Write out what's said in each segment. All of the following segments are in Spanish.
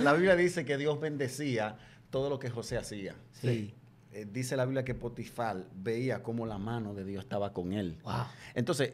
la Biblia dice que Dios bendecía todo lo que José hacía. Sí. Eh, dice la Biblia que Potifar veía cómo la mano de Dios estaba con él. Wow. Entonces,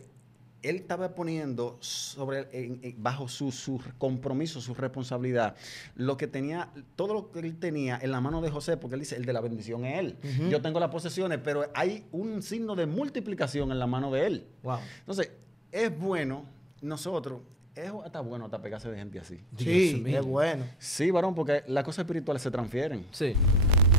él estaba poniendo sobre, en- en- bajo su, su compromiso, su responsabilidad, lo que tenía, todo lo que él tenía en la mano de José, porque él dice, el de la bendición es él. Yo tengo las posesiones, pero hay un signo de multiplicación en la mano de él. Wow. Entonces, es bueno, nosotros, es hasta bueno hasta pegarse de gente así. Sí, es bueno. Sí, varón, porque las cosas espirituales se transfieren. Sí.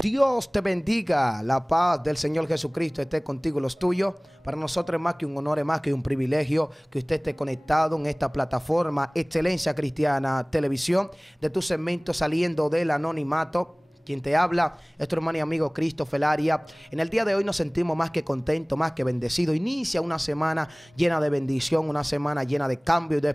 Dios te bendiga. La paz del Señor Jesucristo esté contigo y los tuyos. Para nosotros es más que un honor, es más que un privilegio que usted esté conectado en esta plataforma Excelencia Cristiana Televisión de tu segmento saliendo del anonimato. Quien te habla es tu hermano y amigo Cristo Felaria. En el día de hoy nos sentimos más que contentos, más que bendecidos. Inicia una semana llena de bendición, una semana llena de cambio y de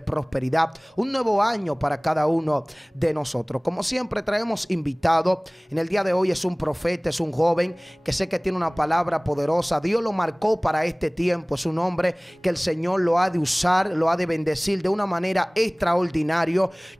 prosperidad. Un nuevo año para cada uno de nosotros. Como siempre traemos invitado. En el día de hoy es un profeta, es un joven que sé que tiene una palabra poderosa. Dios lo marcó para este tiempo. Es un hombre que el Señor lo ha de usar, lo ha de bendecir de una manera extraordinaria.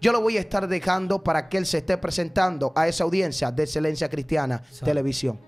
Yo lo voy a estar dejando para que él se esté presentando a esa audiencia de Excelencia Cristiana Televisión.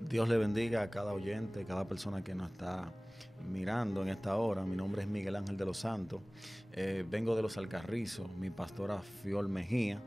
Dios le bendiga a cada oyente, cada persona que nos está mirando en esta hora. Mi nombre es Miguel Ángel de los Santos. Eh, vengo de los Alcarrizos, mi pastora Fiol Mejía.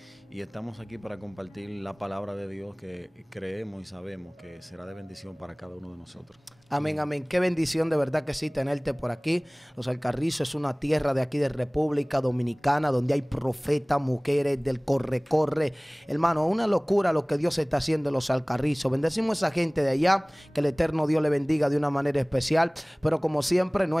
Y estamos aquí para compartir la palabra de Dios que creemos y sabemos que será de bendición para cada uno de nosotros. Amén, amén. Qué bendición de verdad que sí tenerte por aquí. Los Alcarrizos es una tierra de aquí de República Dominicana donde hay profetas, mujeres del corre-corre. Hermano, una locura lo que Dios está haciendo en los Alcarrizos. Bendecimos a esa gente de allá. Que el eterno Dios le bendiga de una manera especial. Pero como siempre, no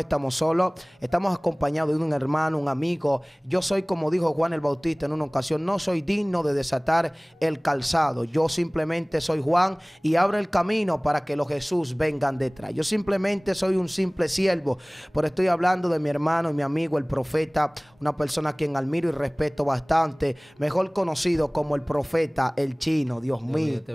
estamos solos. Estamos acompañados de un hermano, un amigo. Yo soy, como dijo Juan el Bautista en una ocasión, no soy digno de desatar el calzado. Yo simplemente soy Juan y abro el camino para que los Jesús vengan detrás. Yo simplemente soy un simple siervo, pero estoy hablando de mi hermano y mi amigo, el profeta, una persona a quien admiro y respeto bastante, mejor conocido como el profeta, el chino, Dios Dios mío. mío te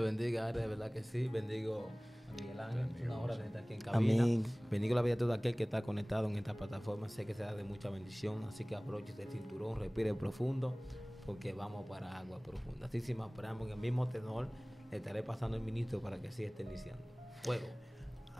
bendiga, de verdad que sí. Bendigo a Miguel Ángel, una hora de estar aquí en cabina. Amén. Bendigo la vida de todo aquel que está conectado en esta plataforma. Sé que será de mucha bendición, así que aproveche este cinturón, respire profundo, porque vamos para agua profunda. Así sin más en el mismo tenor, le estaré pasando el ministro para que así esté iniciando. Fuego.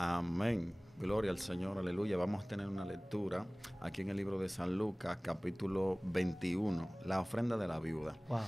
Amén. Gloria al Señor, aleluya. Vamos a tener una lectura aquí en el libro de San Lucas, capítulo 21, la ofrenda de la viuda. Wow.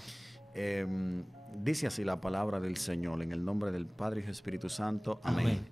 Eh, dice así la palabra del Señor, en el nombre del Padre y del Espíritu Santo. Amén. Amén.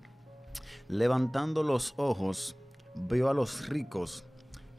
Levantando los ojos, vio a los ricos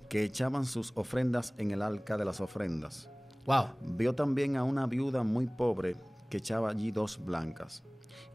que echaban sus ofrendas en el arca de las ofrendas. Wow. Vio también a una viuda muy pobre que echaba allí dos blancas.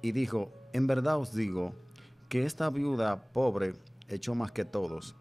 Y dijo, en verdad os digo que esta viuda pobre echó más que todos,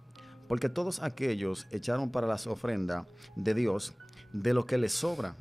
porque todos aquellos echaron para las ofrendas de Dios de lo que les sobra,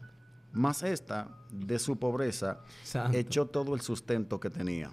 mas esta de su pobreza Santo. echó todo el sustento que tenía.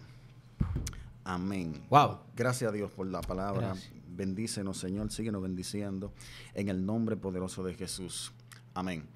Amén. Wow. Gracias a Dios por la palabra. Gracias. Bendícenos, Señor. Síguenos bendiciendo en el nombre poderoso de Jesús. Amén.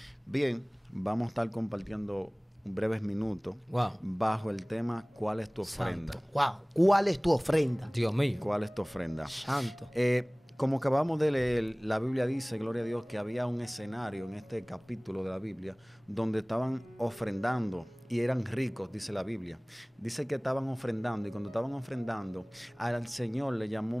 Bien, vamos a estar compartiendo breves minutos Wow. bajo el tema ¿Cuál es tu ofrenda? Santo. Wow. ¿Cuál es tu ofrenda? Dios mío. ¿Cuál es tu ofrenda? Santo. Eh, como acabamos de leer, la Biblia dice, gloria a Dios, que había un escenario en este capítulo de la Biblia donde estaban ofrendando y eran ricos, dice la Biblia. Dice que estaban ofrendando y cuando estaban ofrendando, al Señor le llamó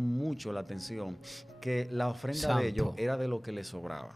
mucho la atención que la ofrenda Santo. de ellos era de lo que les sobraba.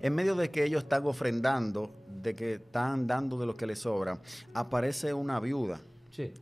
En medio de que ellos están ofrendando, de que están dando de lo que les sobra, aparece una viuda. Sí.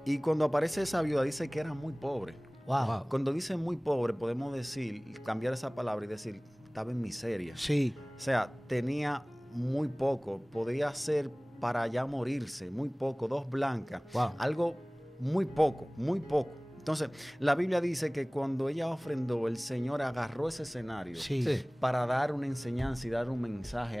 Y cuando aparece esa viuda, dice que era muy pobre. Wow. Wow. Cuando dice muy pobre, podemos decir, cambiar esa palabra y decir, estaba en miseria. Sí. O sea, tenía muy poco, podía ser para ya morirse, muy poco, dos blancas, Wow. algo muy poco, muy poco. Entonces, la Biblia dice que cuando ella ofrendó, el Señor agarró ese escenario Sí. Para dar una enseñanza y dar un mensaje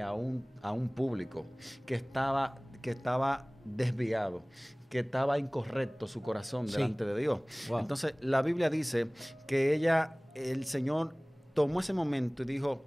a un, a un público que estaba, que estaba desviado, que estaba incorrecto su corazón Sí. delante de Dios. Wow. Entonces, la Biblia dice que ella, el Señor tomó ese momento y dijo,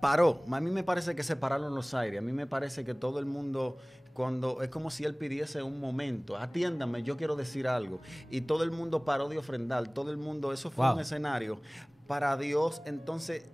paró. A mí me parece que se pararon los aires. A mí me parece que todo el mundo cuando es como si él pidiese un momento, atiéndame, yo quiero decir algo. Y todo el mundo paró de ofrendar, todo el mundo, eso fue Wow. un escenario para Dios entonces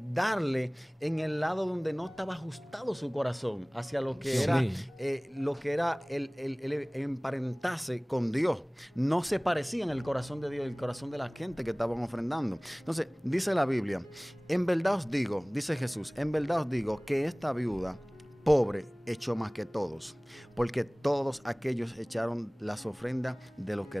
darle en el lado donde no estaba ajustado su corazón hacia lo que era eh, lo que era el, el- el emparentarse con Dios. No se parecía en el corazón de Dios, el corazón de la gente que estaban ofrendando. Entonces, dice la Biblia, en verdad os digo, dice Jesús, en verdad os digo que esta viuda pobre echó más que todos, porque todos aquellos echaron las ofrendas de lo que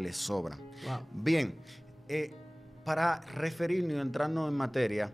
les sobra. Wow. Bien, eh, para referirnos y entrarnos en materia,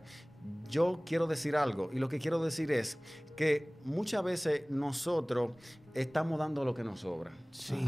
yo quiero decir algo y lo que quiero decir es que muchas veces nosotros estamos dando lo que nos sobra. Sí,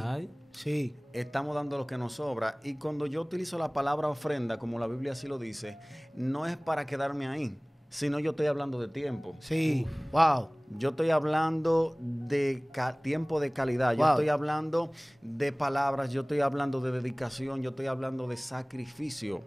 sí. Estamos dando lo que nos sobra y cuando yo utilizo la palabra ofrenda, como la Biblia así lo dice, no es para quedarme ahí, sino yo estoy hablando de tiempo. Sí, wow. Yo estoy hablando de tiempo de calidad, yo Wow. estoy hablando de palabras, yo estoy hablando de dedicación, yo estoy hablando de sacrificio.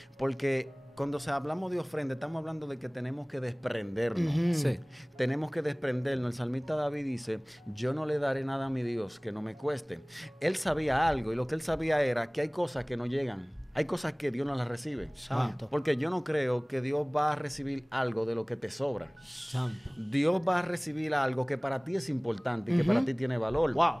Porque cuando se hablamos de ofrenda, estamos hablando de que tenemos que desprendernos. Sí. Tenemos que desprendernos. El salmista David dice, yo no le daré nada a mi Dios que no me cueste. Él sabía algo y lo que él sabía era que hay cosas que no llegan. Hay cosas que Dios no las recibe. Santo. Porque yo no creo que Dios va a recibir algo de lo que te sobra. Santo. Dios va a recibir algo que para ti es importante y que para ti tiene valor. Wow.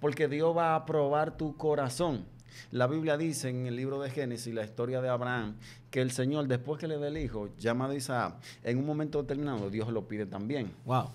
Porque Dios va a probar tu corazón. La Biblia dice en el libro de Génesis, la historia de Abraham, que el Señor, después que le dé el hijo, llamado Isaac, en un momento determinado Dios lo pide también. Wow.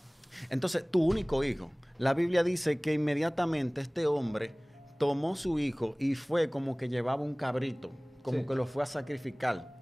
Entonces, tu único hijo. La Biblia dice que inmediatamente este hombre tomó su hijo y fue como que llevaba un cabrito, como Sí. que lo fue a sacrificar.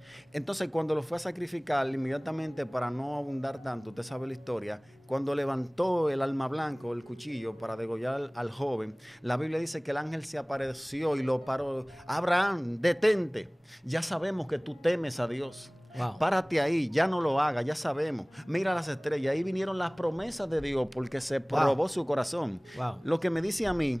Entonces, cuando lo fue a sacrificar, inmediatamente, para no abundar tanto, usted sabe la historia, cuando levantó el alma blanco, el cuchillo, para degollar al, al joven, la Biblia dice que el ángel se apareció y lo paró. Abraham, detente. Ya sabemos que tú temes a Dios. Wow. Párate ahí, ya no lo haga, ya sabemos. Mira las estrellas, ahí vinieron las promesas de Dios porque se probó su corazón. Wow. Lo que me dice a mí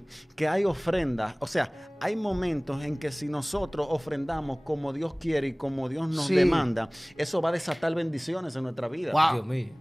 que hay ofrendas, o sea, hay momentos en que si nosotros ofrendamos como Dios quiere y como Dios nos Sí. demanda, eso va a desatar bendiciones en nuestra vida. Dios mío.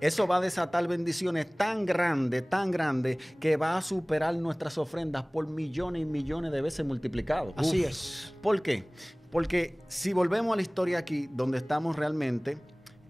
Eso va a desatar bendiciones tan grandes, tan grandes, que va a superar nuestras ofrendas por millones y millones de veces multiplicados. Así Uf. es. ¿Por qué? Porque si volvemos a la historia aquí, donde estamos realmente,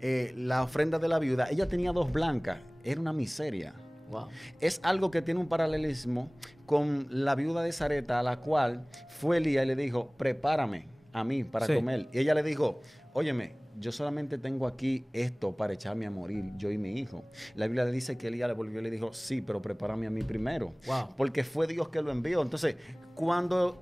eh, la ofrenda de la viuda, ella tenía dos blancas, era una miseria. Wow. Es algo que tiene un paralelismo con la viuda de Zareta, a la cual fue Elías y le dijo, prepárame a mí para Sí. comer. Y ella le dijo, óyeme, yo solamente tengo aquí esto para echarme a morir, yo y mi hijo. La Biblia le dice que Elías le volvió y le dijo, sí, pero prepárame a mí primero. Wow. Porque fue Dios que lo envió. Entonces, cuando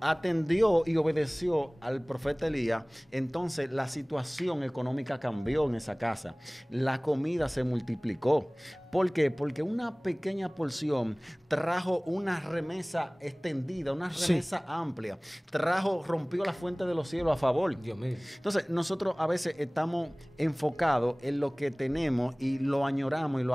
atendió y obedeció al profeta Elías, entonces la situación económica cambió en esa casa. La comida se multiplicó. ¿Por qué? Porque una pequeña porción trajo una remesa extendida, una Sí. remesa amplia. Trajo, rompió la fuente de los cielos a favor. Dios mío. Entonces, nosotros a veces estamos enfocados en lo que tenemos y lo añoramos y lo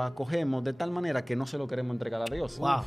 acogemos de tal manera que no se lo queremos entregar a Dios. Wow.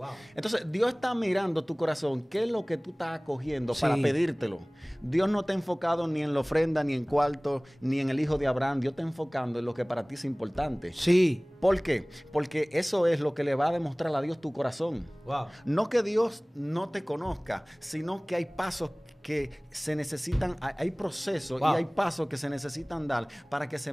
Wow. Entonces, Dios está mirando tu corazón, qué es lo que tú estás acogiendo Sí. para pedírtelo. Dios no está enfocado ni en la ofrenda, ni en cuarto, ni en el hijo de Abraham. Dios está enfocando en lo que para ti es importante. Sí. ¿Por qué? Porque eso es lo que le va a demostrar a Dios tu corazón. Wow. No que Dios no te conozca, sino que hay pasos que se necesitan, hay- procesos Wow. y hay pasos que se necesitan dar para que se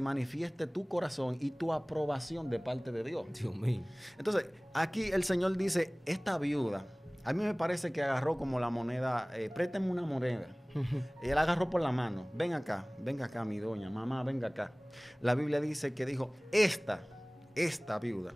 manifieste tu corazón y tu aprobación de parte de Dios. Dios mío. Entonces, aquí el Señor dice, esta viuda, a mí me parece que agarró como la moneda, eh, présteme una moneda. Y él agarró por la mano, ven acá, venga acá mi doña, mamá, venga acá. La Biblia dice que dijo, esta, esta viuda,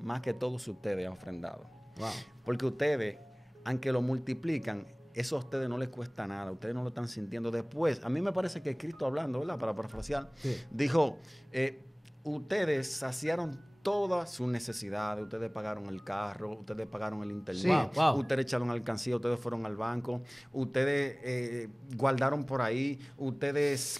más que todos ustedes han ofrendado. Wow. Porque ustedes, aunque lo multiplican, eso a ustedes no les cuesta nada, ustedes no lo están sintiendo. Después, a mí me parece que Cristo hablando, ¿verdad? Para parafrasear, Sí. dijo, eh, ustedes saciaron todas sus necesidades, ustedes pagaron el carro, ustedes pagaron el internet, Sí. Wow. ustedes echaron alcancía, ustedes fueron al banco, ustedes eh, guardaron por ahí, ustedes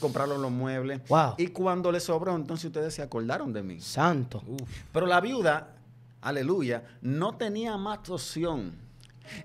compraron los muebles. Wow. Y cuando les sobró, entonces ustedes se acordaron de mí. Santo. Uf. Pero la viuda, aleluya, no tenía más opción.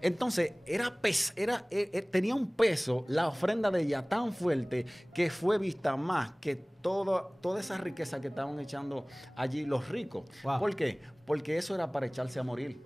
Entonces, era pes- era, eh, eh, tenía un peso la ofrenda de ella tan fuerte que fue vista más que todo, toda esa riqueza que estaban echando allí los ricos. Wow. ¿Por qué? Porque eso era para echarse a morir.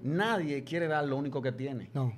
Nadie quiere dar lo único que tiene. No.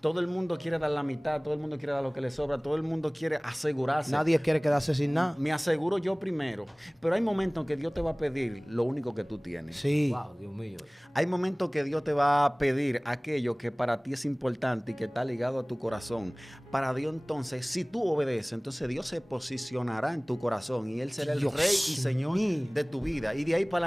Todo el mundo quiere dar la mitad, todo el mundo quiere dar lo que le sobra, todo el mundo quiere asegurarse. Nadie quiere quedarse sin nada. Me aseguro yo primero. Pero hay momentos en que Dios te va a pedir lo único que tú tienes. Sí. Wow, Dios mío. Hay momentos que Dios te va a pedir aquello que para ti es importante y que está ligado a tu corazón. Para Dios entonces, si tú obedeces, entonces Dios se posicionará en tu corazón y Él será el Dios rey y Señor mío. de tu vida. Y de ahí para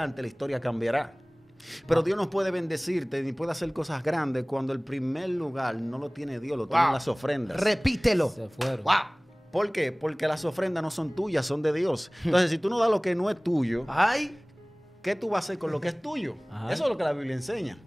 adelante la historia cambiará. Pero Dios no puede bendecirte ni puede hacer cosas grandes cuando el primer lugar no lo tiene Dios, lo tienen Wow. las ofrendas. Repítelo. Se fueron. Wow. ¿Por qué? Porque las ofrendas no son tuyas, son de Dios. Entonces, si tú no das lo que no es tuyo, Ay. ¿qué tú vas a hacer con lo que es tuyo? Ajá. Eso es lo que la Biblia enseña.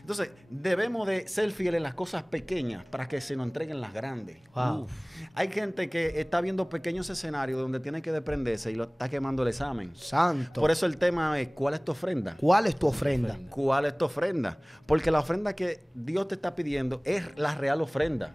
Entonces, debemos de ser fieles en las cosas pequeñas para que se nos entreguen las grandes. Wow. Uf. Hay gente que está viendo pequeños escenarios donde tiene que desprenderse y lo está quemando el examen. Santo. Por eso el tema es, ¿cuál es tu ofrenda? ¿Cuál es tu ofrenda? ¿Cuál es tu ofrenda? Porque la ofrenda que Dios te está pidiendo es la real ofrenda.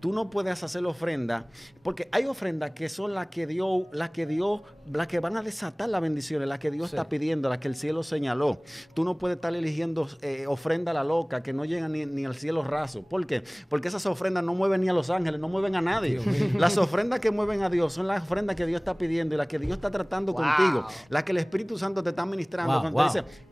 Tú no puedes hacer ofrenda, porque hay ofrendas que son las que Dios, las que Dios, las que van a desatar las bendiciones, las que Dios Sí. está pidiendo, las que el cielo señaló. Tú no puedes estar eligiendo eh, ofrenda a la loca, que no llegan ni, ni al cielo raso. ¿Por qué? Porque esas ofrendas no mueven ni a los ángeles, no mueven a nadie. Las ofrendas que mueven a Dios son las ofrendas que Dios está pidiendo y las que Dios está tratando Wow. contigo, las que el Espíritu Santo te está ministrando. Wow, cuando wow. te dice,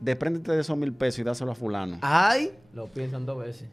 despréndete de esos mil pesos y dáselo a fulano. Ay. Lo piensan dos veces.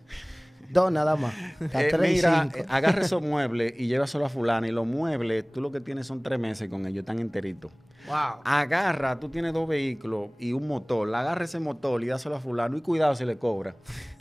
Dos nada más. Eh, mira, eh, agarra esos muebles y llévaselo a fulano. Y los muebles, tú lo que tienes son tres meses con ellos, están enteritos. Wow. Agarra, tú tienes dos vehículos y un motor. Agarra ese motor y dáselo a fulano. Y cuidado si le cobra.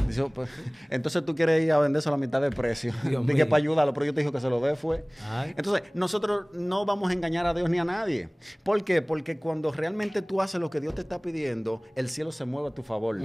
Dice, oh, pues, entonces tú quieres ir a vender a la mitad de precio. Dije para ayudarlo, pero yo te dijo que se lo dé fue. Ay. Entonces, nosotros no vamos a engañar a Dios ni a nadie. ¿Por qué? Porque cuando realmente tú haces lo que Dios te está pidiendo, el cielo se mueve a tu favor.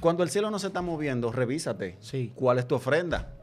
Cuando el cielo no se está moviendo, revísate. Sí. ¿Cuál es tu ofrenda?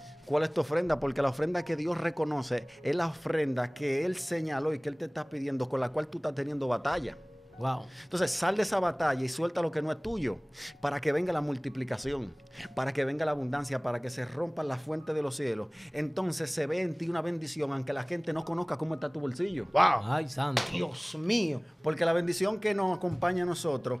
¿Cuál es tu ofrenda? Porque la ofrenda que Dios reconoce es la ofrenda que Él señaló y que Él te está pidiendo, con la cual tú estás teniendo batalla. Wow. Entonces, sal de esa batalla y suelta lo que no es tuyo, para que venga la multiplicación, para que venga la abundancia, para que se rompan las fuentes de los cielos. Entonces se ve en ti una bendición, aunque la gente no conozca cómo está tu bolsillo. Wow. Ay, santo. Dios mío. Porque la bendición que nos acompaña a nosotros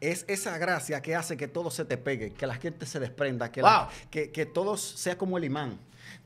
es esa gracia que hace que todo se te pegue, que la gente se desprenda, que, la- que, que todo sea como el imán.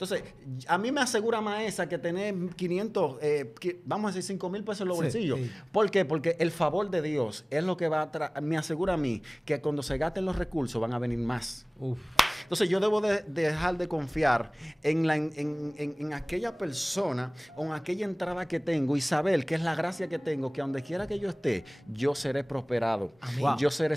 Entonces, a mí me asegura más esa que tener 500, eh, vamos a decir 5 mil pesos en los Sí, bolsillos. sí. ¿Por qué? Porque el favor de Dios es lo que va a me asegura a mí que cuando se gasten los recursos van a venir más. Uf. Entonces yo debo de, de dejar de confiar en, la, en, en- en- en aquella persona o en aquella entrada que tengo y saber que es la gracia que tengo, que donde quiera que yo esté, yo seré prosperado, Wow. yo seré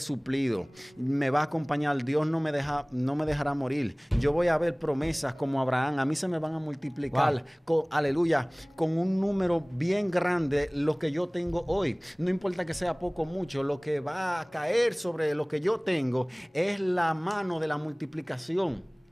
suplido, me va a acompañar, Dios no me, deja, no me dejará morir, yo voy a ver promesas como Abraham, a mí se me van a multiplicar, Wow. con, aleluya, con un número bien grande lo que yo tengo hoy. No importa que sea poco o mucho, lo que va a caer sobre lo que yo tengo es la mano de la multiplicación.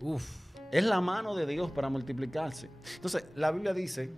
Uf. Es la mano de Dios para multiplicarse. Entonces, la Biblia dice,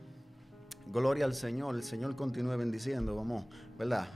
gloria al Señor, el Señor continúe bendiciendo, vamos, ¿verdad?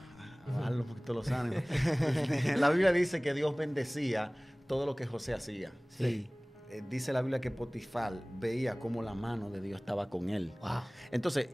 A bajarle un poquito los ánimos. la Biblia dice que Dios bendecía todo lo que José hacía. Sí. Eh, dice la Biblia que Potifar veía cómo la mano de Dios estaba con él. Wow. Entonces,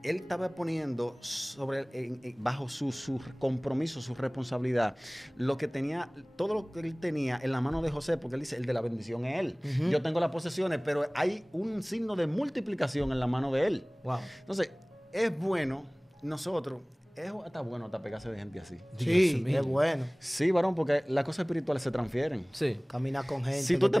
él estaba poniendo sobre, en- en- bajo su, su compromiso, su responsabilidad, lo que tenía, todo lo que él tenía en la mano de José, porque él dice, el de la bendición es él. Yo tengo las posesiones, pero hay un signo de multiplicación en la mano de él. Wow. Entonces, es bueno nosotros, es hasta bueno hasta pegarse de gente así. Sí, Dios mío. es bueno. Sí, varón, porque las cosas espirituales se transfieren. Sí. Caminar con gente Si que tú te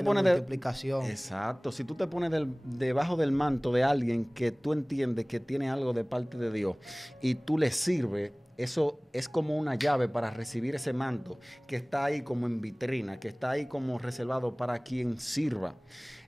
pones de- multiplicación. Exacto. Si tú te pones del- debajo del manto de alguien que tú entiendes que tiene algo de parte de Dios y tú le sirves, eso es como una llave para recibir ese manto que está ahí como en vitrina, que está ahí como reservado para quien sirva.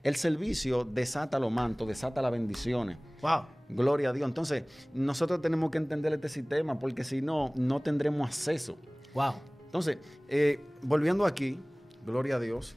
El servicio desata los mantos, desata las bendiciones. Wow. Gloria a Dios. Entonces, nosotros tenemos que entender este sistema porque si no, no tendremos acceso. Wow. Entonces, eh, volviendo aquí, gloria a Dios,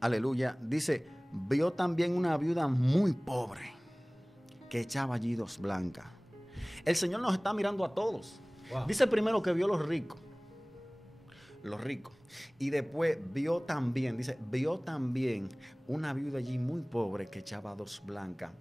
aleluya, dice, vio también una viuda muy pobre que echaba allí dos blancas. El Señor nos está mirando a todos. Wow. Dice primero que vio los ricos, los ricos, y después vio también, dice, vio también una viuda allí muy pobre que echaba dos blancas.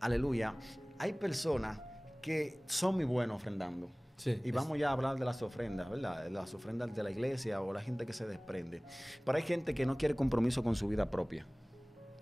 Aleluya, hay personas que son muy buenos ofrendando. Sí, y vamos ya a hablar de las ofrendas, ¿verdad? Las ofrendas de la iglesia o la gente que se desprende. Pero hay gente que no quiere compromiso con su vida propia.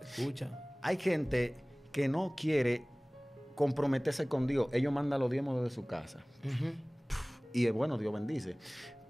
Escucha. Hay gente que no quiere comprometerse con Dios. Ellos mandan los diezmos desde su casa. Ujú. Y bueno, Dios bendice.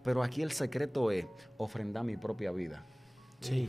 Pero aquí el secreto es ofrendar mi propia vida. Sí.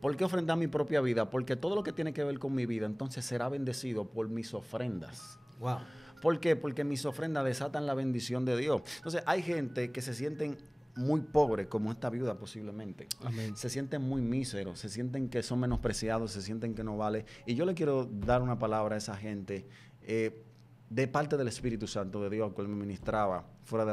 ¿Por qué ofrendar mi propia vida? Porque todo lo que tiene que ver con mi vida entonces será bendecido por mis ofrendas. Wow. ¿Por qué? Porque mis ofrendas desatan la bendición de Dios. Entonces hay gente que se sienten muy pobres, como esta viuda posiblemente. Amén. Se sienten muy míseros, se sienten que son menospreciados, se sienten que no vale. Y yo le quiero dar una palabra a esa gente eh, de parte del Espíritu Santo de Dios, que él me ministraba fuera de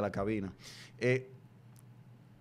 la cabina. Eh,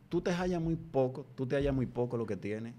tú te hallas muy poco, tú te hallas muy poco lo que tienes.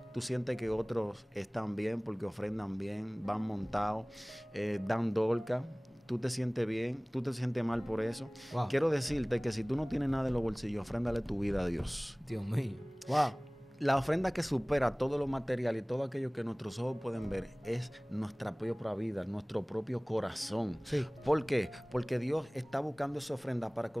Tú sientes que otros están bien porque ofrendan bien, van montados, eh, dan dolca. Tú te sientes bien, tú te sientes mal por eso. Wow. Quiero decirte que si tú no tienes nada en los bolsillos, ofréndale tu vida a Dios. Dios mío. Wow. La ofrenda que supera todo lo material y todo aquello que nuestros ojos pueden ver es nuestra propia vida, nuestro propio corazón. Sí. ¿Por qué? Porque Dios está buscando esa ofrenda para que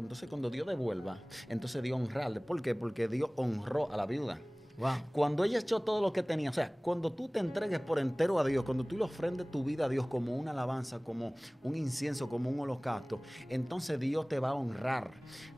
entonces cuando Dios devuelva, entonces Dios honrarle. ¿Por qué? Porque Dios honró a la viuda. Wow. Cuando ella echó todo lo que tenía, o sea, cuando tú te entregues por entero a Dios, cuando tú le ofrendes tu vida a Dios como una alabanza, como un incienso, como un holocausto, entonces Dios te va a honrar.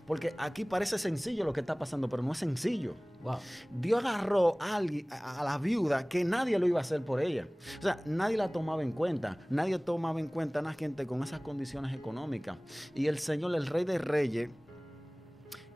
Porque aquí parece sencillo lo que está pasando, pero no es sencillo. Wow. Dios agarró a, alguien- a- la viuda que nadie lo iba a hacer por ella. O sea, nadie la tomaba en cuenta. Nadie tomaba en cuenta a la gente con esas condiciones económicas. Y el Señor, el Rey de Reyes,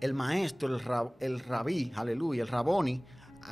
el maestro, el, rab- el rabí, aleluya, el raboni,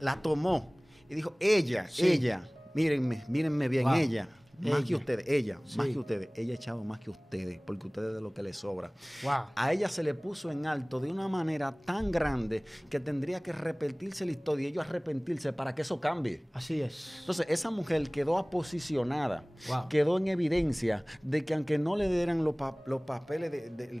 la tomó. Y dijo, ella, Sí. ella, mírenme, mírenme bien, ella, más Ella. que ustedes, ella, más que ustedes, ella ha echado más que ustedes, porque ustedes de lo que les sobra. Wow. A ella se le puso en alto de una manera tan grande que tendría que repetirse la historia y ellos arrepentirse para que eso cambie. Así es. Entonces, esa mujer quedó aposicionada, Wow. quedó en evidencia de que aunque no le dieran los, pa- los papeles de, de-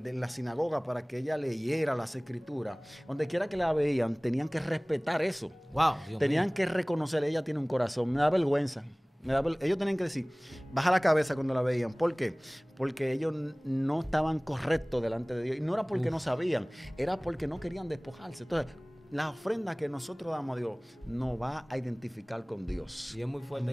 de la sinagoga para que ella leyera las escrituras, donde quiera que la veían, tenían que respetar eso. Wow. Dios Tenían mío. que reconocer, ella tiene un corazón, me da vergüenza. Me da ver- ellos tenían que decir, baja la cabeza cuando la veían. ¿Por qué? Porque ellos no estaban correctos delante de Dios. Y no era porque no sabían, era porque no querían despojarse. Entonces, la ofrenda que nosotros damos a Dios nos va a identificar con Dios. Y es muy fuerte,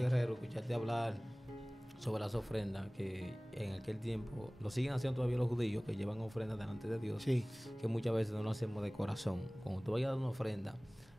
Guerrero, escucharte hablar sobre las ofrendas que en aquel tiempo lo siguen haciendo todavía los judíos que llevan ofrendas delante de Dios. Sí. Que muchas veces no lo hacemos de corazón. Cuando tú vayas a dar una ofrenda,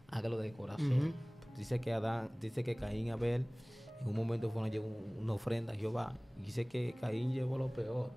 hágalo de corazón. Dice que Adán, dice que Caín y Abel en un momento fueron un- una ofrenda a Jehová. Dice que Caín llevó lo peor.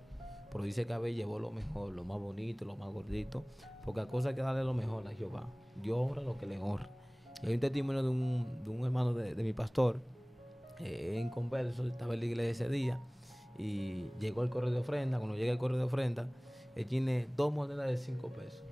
Pero dice que Abel llevó lo mejor, lo más bonito, lo más gordito. Porque a cosas hay que darle lo mejor a Jehová. Dios honra lo que le honra. Y hay un testimonio de un, hermano de, mi pastor, eh, en converso, estaba en la iglesia ese día, y llegó el correo de ofrenda. Cuando llega el correo de ofrenda, él tiene dos monedas de cinco pesos.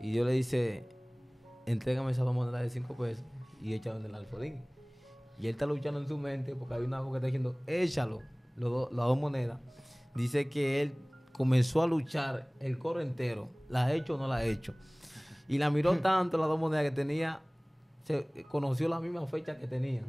Y Dios le dice, entrégame esas dos monedas de cinco pesos y échalo en el alfodín. Y él está luchando en su mente porque hay una voz que está diciendo, échalo, las dos monedas. Dice que él comenzó a luchar el coro entero, la ha hecho o no la ha hecho. Y la miró tanto las dos monedas que tenía, se conoció la misma fecha que tenía.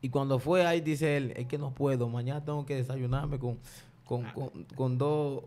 Y cuando fue ahí, dice él, es que no puedo, mañana tengo que desayunarme con, con, con, con dos,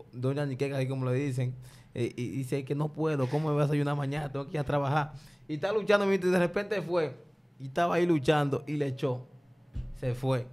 ahí como le dicen. Eh, y dice "Es que no puedo, ¿cómo me voy a desayunar mañana? Tengo que ir a trabajar. Y está luchando, mientras de repente fue, y estaba ahí luchando, y le echó. Se fue.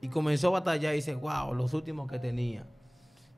Y comenzó a batallar y dice, wow, los últimos que tenía.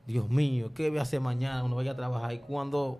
Dios mío, ¿qué voy a hacer mañana cuando vaya a trabajar? Y cuando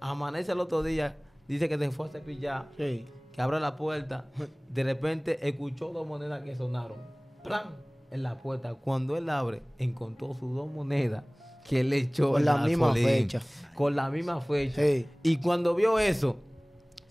amanece el otro día, dice que se fue a cepillar Sí. que abre la puerta, de repente escuchó dos monedas que sonaron. ¡Plam! En la puerta. Cuando él abre, encontró sus dos monedas que él echó Con la misma fecha. Con la misma fecha. Sí. Y cuando vio eso,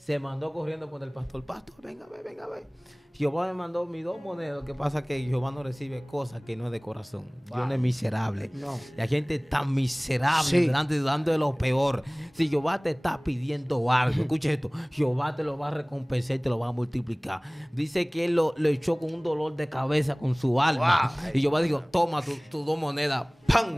se mandó corriendo con el pastor. Pastor, venga, ve, venga, ve. Jehová me mandó mis dos monedas. Lo que pasa es que Jehová no recibe cosas que no es de corazón. Dios no es miserable. No. La gente tan miserable Sí. delante delante de lo peor. Si Jehová te está pidiendo algo, escucha esto, Jehová te lo va a recompensar y te lo va a multiplicar. Dice que él lo, lo echó con un dolor de cabeza con su alma. Y Jehová dijo, toma tus tu dos monedas. ¡Pam!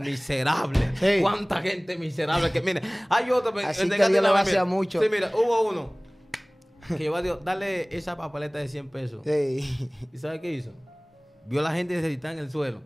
Miserable. Sí. ¿Cuánta gente miserable? Que mire, hay otro. Así que Dios le va a mucho. Sí, mira, hubo uno. Que Jehová dijo, dale esa papeleta de 100 pesos. Sí. ¿Y sabe qué hizo? Vio a la gente necesitada en el suelo.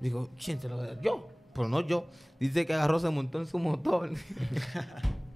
Dijo, ¿quién se lo va a dar? Yo. pero no yo. Dice que agarró, se montó en su motor.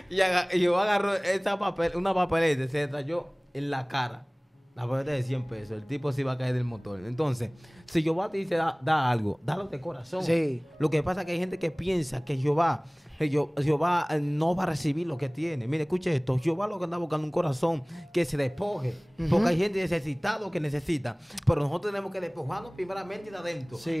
y, aga- y yo agarró esa papel, una papeleta, se estalló en la cara. La papeleta de 100 pesos. El tipo se iba a caer del motor. Entonces, si Jehová te dice da, da algo, dalo de corazón. Sí. Lo que pasa es que hay gente que piensa que Jehová, que Yo- Jehová eh, no va a recibir lo que tiene. Mire, escuche esto. Jehová lo que anda buscando un corazón que se despoje. Porque hay gente necesitada que necesita. Pero nosotros tenemos que despojarnos primeramente de adentro Sí.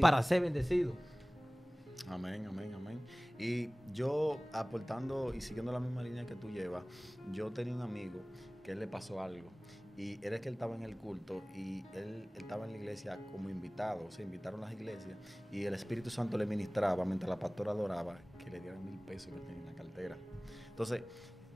para ser bendecidos. Amén, amén, amén. Y yo aportando y siguiendo la misma línea que tú llevas, yo tenía un amigo que él le pasó algo. Y era que él estaba en el culto y él, él estaba en la iglesia como invitado. Se invitaron las iglesias y el Espíritu Santo le ministraba mientras la pastora adoraba que le dieran mil pesos que tenía en la cartera. Entonces,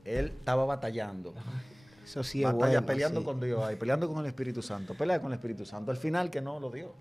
él estaba batallando. Eso sí es batalla, bueno, peleando sí. con Dios, ahí, peleando con el Espíritu Santo, pelea con el Espíritu Santo. Al final que no lo dio.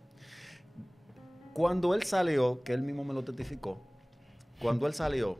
Cuando él salió, que él mismo me lo testificó, cuando él salió,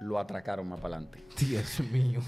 lo atracaron más para adelante. Dios mío.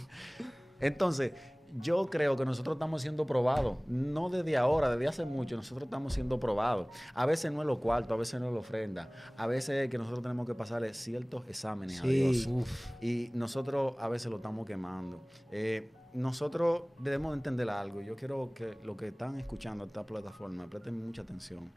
Entonces, yo creo que nosotros estamos siendo probados, no desde ahora, desde hace mucho, nosotros estamos siendo probados. A veces no es lo cuarto, a veces no es la ofrenda, a veces es que nosotros tenemos que pasarle ciertos exámenes a. Dios. Uf. Y nosotros a veces lo estamos quemando. Eh, nosotros debemos entender algo. Yo quiero que los que están escuchando esta plataforma presten mucha atención.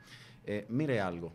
Eh, mire algo.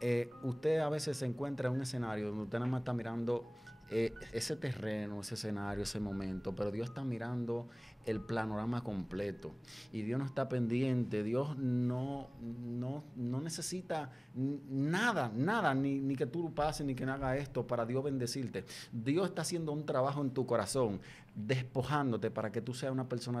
Eh, usted a veces se encuentra en un escenario donde usted nada más está mirando eh, ese terreno, ese escenario, ese momento, pero Dios está mirando el panorama completo y Dios no está pendiente, Dios no, no, no necesita nada, nada, ni, ni que tú pases, ni que haga esto para Dios bendecirte. Dios está haciendo un trabajo en tu corazón, despojándote para que tú seas una persona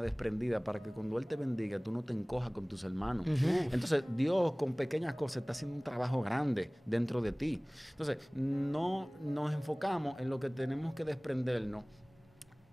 desprendida, para que cuando Él te bendiga tú no te encojas con tus hermanos. Entonces Dios con pequeñas cosas está haciendo un trabajo grande dentro de ti. Entonces no nos enfocamos en lo que tenemos que desprendernos,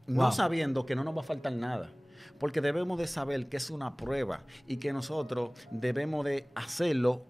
no sabiendo que no nos va a faltar nada. Porque debemos de saber que es una prueba y que nosotros debemos de hacerlo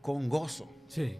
con gozo Sí.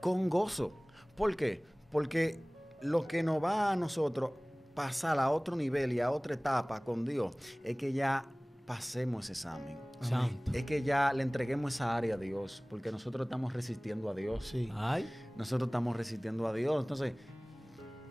con gozo. ¿Por qué? Porque lo que nos va a nosotros pasar a otro nivel y a otra etapa con Dios es que ya pasemos ese examen. Santo. Es que ya le entreguemos esa área a Dios, porque nosotros estamos resistiendo a Dios. Sí. Ay. Nosotros estamos resistiendo a Dios. Entonces,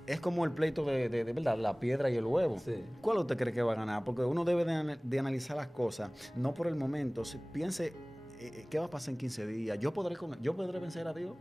es como el pleito de, de- de verdad, la piedra y el huevo. Sí. ¿Cuál usted cree que va a ganar? Porque uno debe de, ana- de analizar las cosas, no por el momento. Si piense, eh, eh, ¿qué va a pasar en 15 días? ¿Yo podré, con- ¿Yo podré vencer a Dios?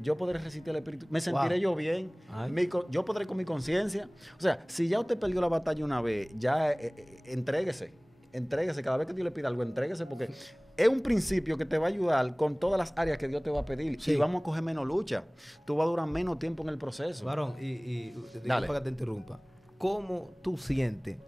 ¿Yo podré resistir al Espíritu? ¿Me sentiré Wow. yo bien? Mi ¿Yo podré con mi conciencia? O sea, si ya usted perdió la batalla una vez, ya eh, eh, entréguese. Entréguese. Cada vez que Dios le pida algo, entréguese porque es un principio que te va a ayudar con todas las áreas que Dios te va a pedir. Sí. Y vamos a coger menos lucha. Tú vas a durar menos tiempo en el proceso. Varón, y, y Dale. disculpa que te interrumpa. ¿Cómo tú sientes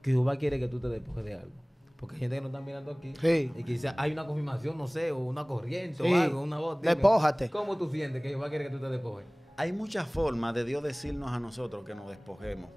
que Jehová quiere que tú te despojes de algo? Porque hay gente que no está mirando aquí. Sí. Y quizás hay una confirmación, no sé, o una corriente Sí. o algo, una voz. dime, Despójate. ¿Cómo tú sientes que Jehová quiere que tú te despojes? Hay muchas formas de Dios decirnos a nosotros que nos despojemos.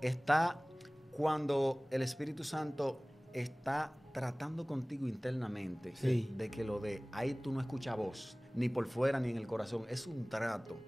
Está cuando el Espíritu Santo está tratando contigo internamente Sí. de que lo dé. Ahí tú no escuchas voz, ni por fuera ni en el corazón. Es un trato.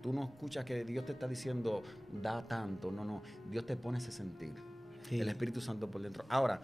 Tú no escuchas que Dios te está diciendo, da tanto. No, no. Dios te pone ese sentir. Sí. El Espíritu Santo por dentro. Ahora,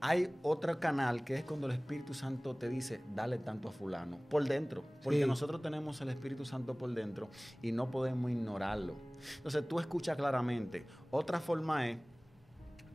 hay otro canal que es cuando el Espíritu Santo te dice, dale tanto a fulano, por dentro. Porque Sí. nosotros tenemos el Espíritu Santo por dentro y no podemos ignorarlo. Entonces tú escuchas claramente. Otra forma es,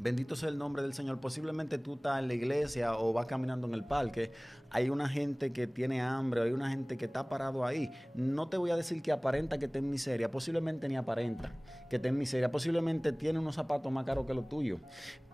bendito sea el nombre del Señor, posiblemente tú estás en la iglesia o vas caminando en el parque, hay una gente que tiene hambre, hay una gente que está parado ahí. No te voy a decir que aparenta que esté en miseria, posiblemente ni aparenta que esté en miseria, posiblemente tiene unos zapatos más caros que los tuyos,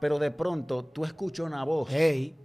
pero de pronto tú escuchas una voz, Hey.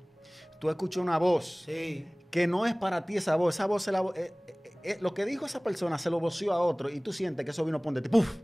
tú escuchas una voz Sí. que no es para ti esa voz, esa voz se la, eh, eh, eh, lo que dijo esa persona se lo voció a otro y tú sientes que eso vino ti, ¡puf!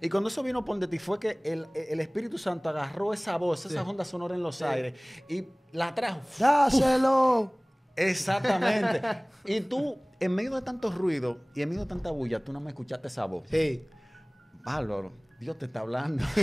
Y cuando eso vino por de ti fue que el, el Espíritu Santo agarró esa voz, esa onda sonora en los aires y la trajo. Dáselo. Exactamente. y tú, en medio de tanto ruido y en medio de tanta bulla, tú no me escuchaste esa voz. Sí. Bárbaro, Dios te está hablando.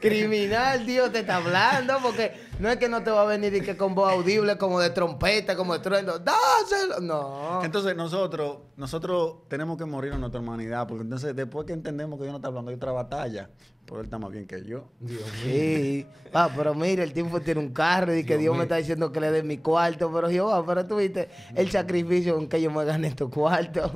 Criminal, Dios te está hablando, porque no es que no te va a venir y que con voz audible, como de trompeta, como de trueno. ¡Dáselo! No. Entonces nosotros, nosotros tenemos que morir en nuestra humanidad, porque entonces después que entendemos que Dios no está hablando de otra batalla, pues él está más bien que yo. Dios mío. Sí. Ah, pero mire, el tiempo tiene un carro y que Dios me está diciendo que le dé mi cuarto, pero Jehová, pero tú viste el sacrificio en que yo me gané tu cuarto.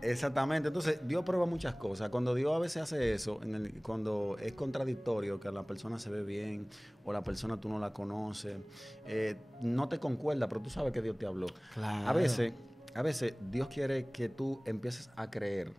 Exactamente. Entonces, Dios prueba muchas cosas. Cuando Dios a veces hace eso, en el- cuando es contradictorio, que la persona se ve bien o la persona tú no la conoces, eh, no te concuerda, pero tú sabes que Dios te habló. Claro. A veces, a veces Dios quiere que tú empieces a creer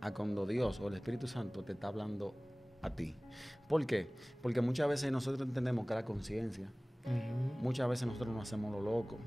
a cuando Dios o el Espíritu Santo te está hablando a ti. ¿Por qué? Porque muchas veces nosotros entendemos que la conciencia. Muchas veces nosotros nos hacemos lo loco.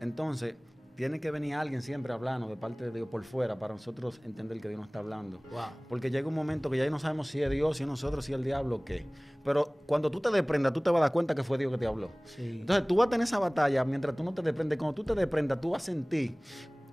Entonces, tiene que venir alguien siempre hablando de parte de Dios por fuera para nosotros entender que Dios nos está hablando. Wow. Porque llega un momento que ya no sabemos si es Dios, si es nosotros, si es el diablo o qué. Pero cuando tú te desprendas, tú te vas a dar cuenta que fue Dios que te habló. Sí. Entonces tú vas a tener esa batalla mientras tú no te desprendes. Cuando tú te desprendas, tú vas a sentir,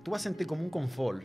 tú vas a sentir como un confort.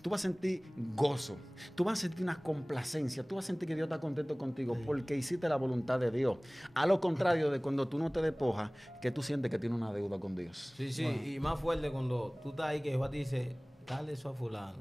Tú vas a sentir gozo. Tú vas a sentir una complacencia. Tú vas a sentir que Dios está contento contigo porque hiciste la voluntad de Dios. A lo contrario de cuando tú no te despojas, que tú sientes que tienes una deuda con Dios. Sí, sí, y más fuerte cuando tú estás ahí que Jehová te dice, dale eso a fulano,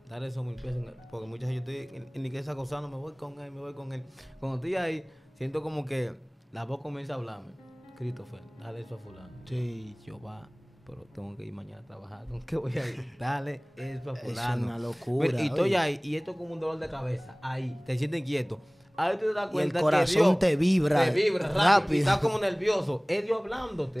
dale esos mil pesos, porque muchas veces yo estoy en, en la iglesia gozando, me voy con él, me voy con él. Cuando estoy ahí, siento como que la voz comienza a hablarme. Christopher, dale eso a fulano. Sí. Jehová, pero tengo que ir mañana a trabajar, ¿con qué voy a ir? Dale eso a Es fulano. una locura, Pero- y estoy ahí, y esto es como un dolor de cabeza, ahí, te sientes inquieto. Ahí tú te das Y el cuenta corazón que Dios te vibra Te vibra rápido. rápido. y Estás como nervioso. Es Dios hablándote,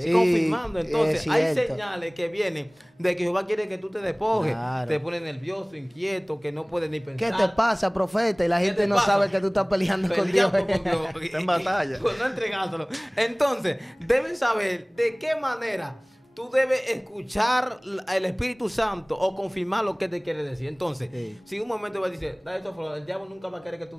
Sí, es confirmando. es Entonces, hay señales que vienen de que Jehová quiere que tú te despojes. Claro. Te pone nervioso, inquieto, que no puedes ni ¿Qué pensar. te pasa, profeta? Y la ¿Qué gente te no pasa? sabe que tú estás peleando, con Dios. Con Dios. En batalla. Pues no entregándolo. Entonces, deben saber de qué manera tú debes escuchar al Espíritu Santo o confirmar lo que te quiere decir. Entonces, Sí. si un momento va a decir, da esto, fulano", el diablo nunca va a querer que tú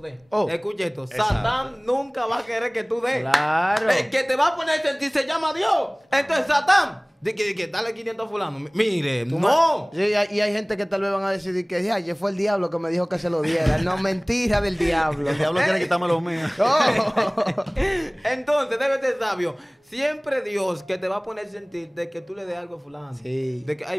des. Oh. Escucha esto, Exacto. Satán nunca va a querer que tú des. Claro. El que te va a poner a sentir se llama Dios. Entonces, Satán, de que, de que dale 500 a fulano. Mire, Tú no. Sí, y hay, y hay gente que tal vez van a decidir que ya, fue el diablo que me dijo que se lo diera. No, mentira del diablo. El diablo quiere quitarme los míos. Entonces, debes ser sabio. Siempre Dios que te va a poner a sentir de que tú le des algo a fulano. Sí. De que hay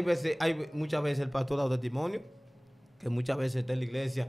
veces, hay muchas veces el pastor da testimonio, que muchas veces está en la iglesia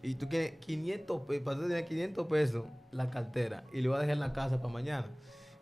y tú tienes 500 pesos, pastor tiene 500 pesos la cartera y le va a dejar en la casa para mañana.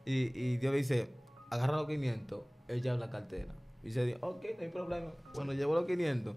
Y, y Dios le dice, agarra los 500, él lleva la cartera. Y dice, ok, no hay problema. Bueno, llevo los 500.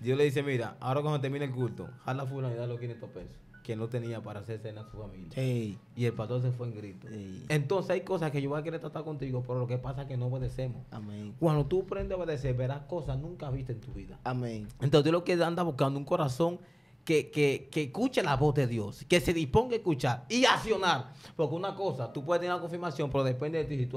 Dios le dice, mira, ahora cuando termine el culto, jala fulano y da los 500 pesos, que no tenía para hacer cena a su familia. Y el pastor se fue en grito. Entonces hay cosas que yo voy a querer tratar contigo, pero lo que pasa es que no obedecemos. Amén. Cuando tú aprendes a obedecer, verás cosas nunca vistas en tu vida. Amén. Entonces tú lo que anda buscando un corazón que, que, que escuche la voz de Dios, que se disponga a escuchar y accionar. Porque una cosa, tú puedes tener la confirmación, pero depende de ti si tú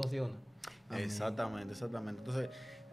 accionas. Exactamente, exactamente. Entonces,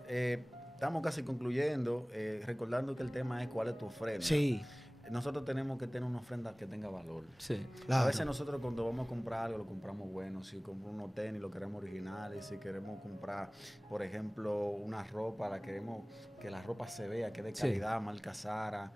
eh, estamos casi concluyendo, eh, recordando que el tema es cuál es tu ofrenda. Sí. Nosotros tenemos que tener una ofrenda que tenga valor. Sí. Claro. A veces nosotros cuando vamos a comprar algo lo compramos bueno. Si compramos unos tenis lo queremos originales. Si queremos comprar, por ejemplo, una ropa, la queremos que la ropa se vea, que de Sí. calidad, marca Sara,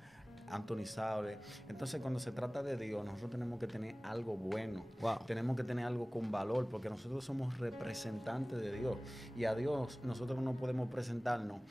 Anthony. Entonces cuando se trata de Dios, nosotros tenemos que tener algo bueno. Wow. Tenemos que tener algo con valor porque nosotros somos representantes de Dios. Y a Dios nosotros no podemos presentarnos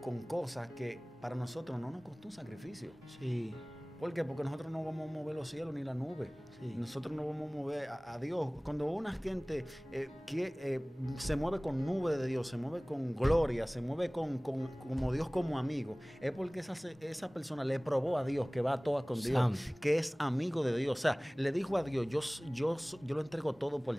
con cosas que para nosotros no nos costó un sacrificio. Sí. ¿Por qué? Porque nosotros no vamos a mover los cielos ni la nube. Sí. Nosotros no vamos a mover a, a Dios. Cuando una gente eh, que, eh, se mueve con nube de Dios, se mueve con gloria, se mueve con, con- como Dios como amigo, es porque esa, esa persona le probó a Dios que va a todas con Dios, que es amigo de Dios. O sea, le dijo a Dios, yo, yo, yo lo entrego todo por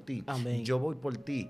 ti. Amén. Yo voy por ti.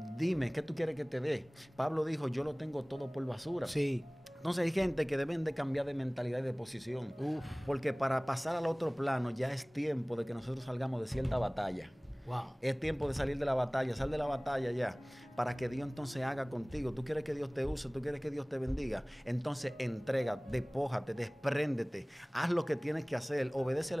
Dime, ¿qué tú quieres que te dé? Pablo dijo, yo lo tengo todo por basura. Sí. Entonces hay gente que deben de cambiar de mentalidad y de posición. Uf. Porque para pasar al otro plano ya es tiempo de que nosotros salgamos de cierta batalla. Wow. Es tiempo de salir de la batalla, sal de la batalla ya. Para que Dios entonces haga contigo. Tú quieres que Dios te use, tú quieres que Dios te bendiga. Entonces entrega, despójate, despréndete, haz lo que tienes que hacer, obedece al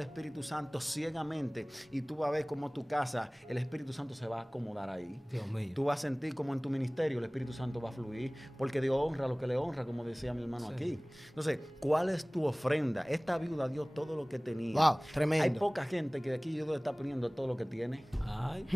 Espíritu Santo ciegamente y tú vas a ver cómo tu casa, el Espíritu Santo se va a acomodar ahí. Dios mío. Tú vas a sentir como en tu ministerio el Espíritu Santo va a fluir, porque Dios honra lo que le honra, como decía mi hermano Sí. aquí. Entonces, ¿cuál es tu ofrenda? Esta viuda dio todo lo que tenía. Wow, tremendo. Hay poca gente que aquí Dios le está poniendo todo lo que tiene. Ay,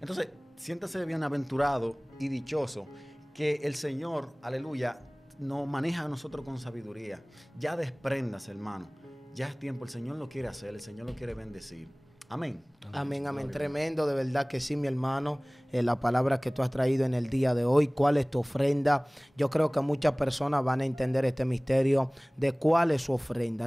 Entonces, siéntase bienaventurado y dichoso que el Señor, aleluya, nos maneja a nosotros con sabiduría. Ya despréndase, hermano. Ya es tiempo, el Señor lo quiere hacer, el Señor lo quiere bendecir. Amén. Amén, amén. Tremendo, de verdad que sí, mi hermano. eh, la palabra que tú has traído en el día de hoy, cuál es tu ofrenda. Yo creo que muchas personas van a entender este misterio de cuál es su ofrenda.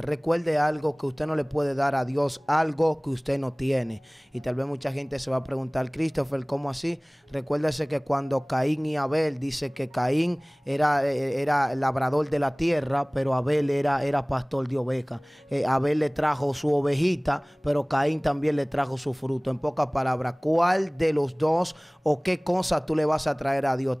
Recuerde algo que usted no le puede dar a Dios, algo que usted no tiene. Y tal vez mucha gente se va a preguntar, Christopher, ¿cómo así? Recuérdese que cuando Caín y Abel, dice que Caín era, eh, era labrador de la tierra, pero Abel era, era pastor de ovejas. Eh, Abel le trajo su ovejita, pero Caín también le trajo su fruto. En pocas palabras, ¿cuál de los dos o qué cosa tú le vas a traer a Dios?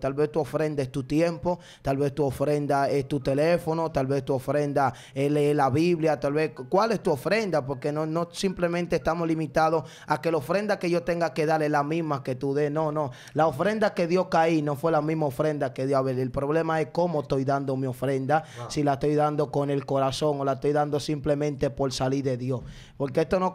Tal vez tu ofrenda es tu tiempo, tal vez tu ofrenda es tu teléfono, tal vez tu ofrenda es leer la Biblia, tal vez, ¿cuál es tu ofrenda? Porque no, no simplemente estamos limitados a que la ofrenda que yo tenga que dar es la misma que tú des. No, no. La ofrenda que dio Caín no fue la misma ofrenda que dio Abel. El problema es cómo estoy dando mi ofrenda, si la estoy dando con el corazón o la estoy dando simplemente por salir de Dios. Porque esto no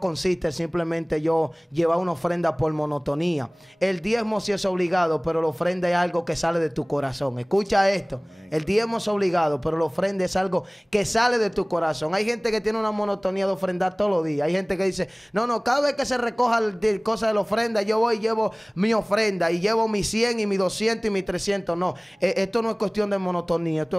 consiste simplemente yo llevar una ofrenda por monotonía. El diezmo sí es obligado, pero la ofrenda es algo que sale de tu corazón. Escucha esto. El diezmo es obligado, pero la ofrenda es algo que sale de tu corazón. Hay gente que tiene una monotonía de ofrendar todos los días. Hay gente que dice, no, no, cada vez que se recoja el- de cosas de la ofrenda, yo voy y llevo mi ofrenda y llevo mi 100 y mi 200 y mi 300. No, Eh, esto no es cuestión de monotonía, esto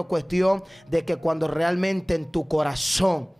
es cuestión de que cuando realmente en tu corazón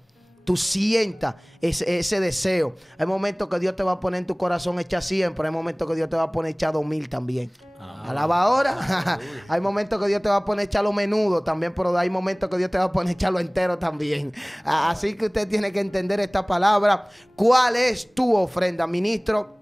tú sientas ese, ese deseo. Hay momentos que Dios te va a poner en tu corazón echar 100, pero hay momentos que Dios te va a poner echar 2000 también. Ah. Alaba ahora. hay momentos que Dios te va a poner echarlo menudo también, pero hay momentos que Dios te va a poner echarlo entero también. Así que usted tiene que entender esta palabra. ¿Cuál es tu ofrenda, ministro?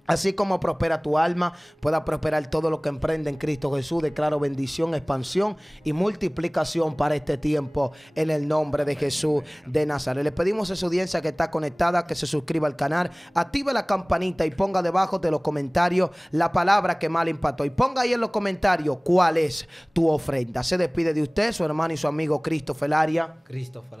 Así como prospera tu alma, pueda prosperar todo lo que emprende en Cristo Jesús. Declaro bendición, expansión y multiplicación para este tiempo en el nombre de Jesús de Nazaret. Le pedimos a su audiencia que está conectada que se suscriba al canal, active la campanita y ponga debajo de los comentarios la palabra que mal impactó. Y ponga ahí en los comentarios cuál es tu ofrenda. Se despide de usted, su hermano y su amigo Cristo Felaria. Christopher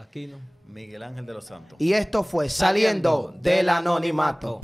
Aquino. Miguel Ángel de los Santos. Y esto fue Saliendo del Anonimato.